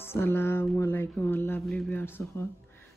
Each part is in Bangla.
আসসালামু আলাইকুম লাভলি বিয়ার সকল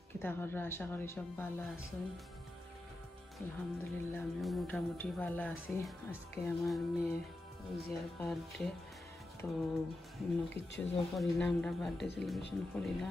কিতা আশা করি সব ভালো আছেন আলহামদুলিল্লাহ, আমিও মোটামুটি ভালো আছি। আজকে আমার মেয়ে উজিয়ার বার্থডে তো অন্য কিচ্ছু তো করি না, আমরা বার্থডে সেলিব্রেশন করি না।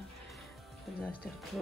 জাস্ট একটু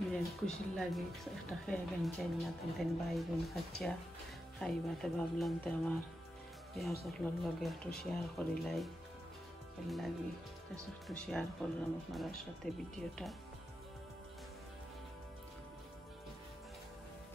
মেয়ের খুশি লাগে, একটা খেয়ে গেন চাই না তেন ভাই বোন খাচ্ছা। খাইবাতে ভাবলাম তো আমার বিয়ার সকলের লগে একটু শেয়ার করিলাই ভালো লাগে একটু শেয়ার করলাম আপনার সাথে ভিডিওটা।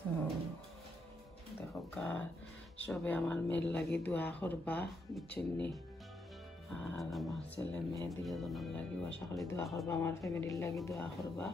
তো দেখো, গা সবে আমার মেয়ের লাগি দোয়া করবা, বুঝছেন নি? আর আমার ছেলে মেয়ে দুজনের লাগি আশা করি দোয়া করবা, আমার ফ্যামিলির লাগি দোয়া করবা।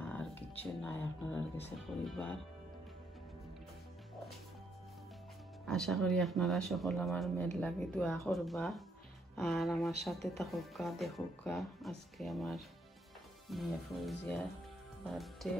আর কিচ্ছু নাই আপনার কাছে পরিবার আশা করি আপনারা সকল আমার মেয়ের লাগে দোয়া করবা। আর আমার সাথে থাকুকা দেখুকা আজকে আমার মেয়ে ফৌজিয়ার বার্থডে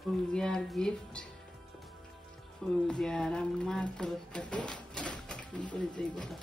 ফৌজিয়ার গিফট ফৌজিয়ার আমার তরফ থেকে পরিচয় কথা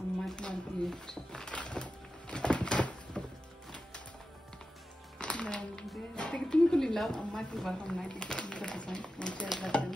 করতে ফৌজিয়া আমার তোমার গিফট থেকে তুমি খুলি লাও আমার কি বার নাই কথা চাই মঞ্চে আসবেন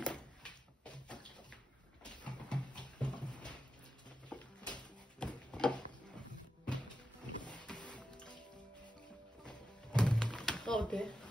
Okay.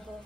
apa?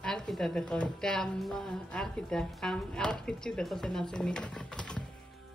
Al eh, kita deko dam al kita kam, al kecil deko senang sini.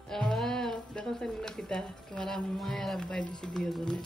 Ah, deko sini no kita ke mana mau ya rabai di sini ya dulu.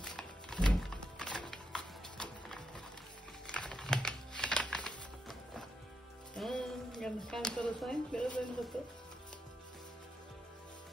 Kan selesai, selesai betul.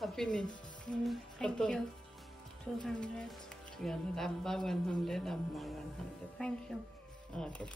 Apa ini? Hmm, betul. Two hundred. Yeah, Abba 100, Amma 100. Thank you. Okay.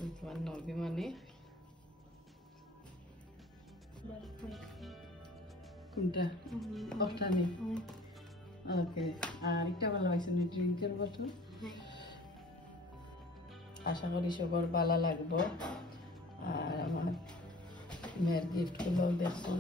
কোনটা Mm, ওটা নেই mm, ওকে আর একটা ভালো হয়েছে না ড্রিঙ্কের বোতল. আশা করি সবার ভালো লাগবো আর আমার মেয়ের গিফটগুলো দেখুন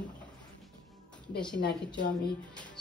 বেশি না কিছু, আমি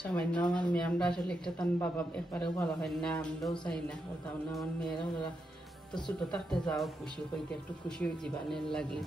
সামান্য আমার মেয়ে, আমরা আসলে একটা তান বাবা, একবারেও ভালো হয় না, আমরাও চাই না। ওটাও না আমার মেয়েরা যারা তো ছোটো থাকতে যাও, খুশি হইতে একটু খুশি জীবনের লাগে।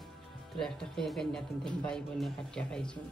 তো একটা খেয়ে গান্না তিন তিন ভাই বোনে কাটিয়া খাইছুন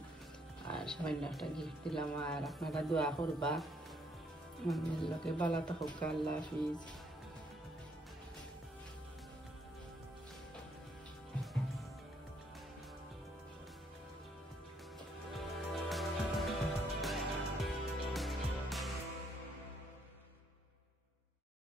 আর সামান্য একটা গিফট দিলাম, আর আপনারা দোয়া করবা। লোকে ভালো থাকুক, আল্লাহ হাফিজ।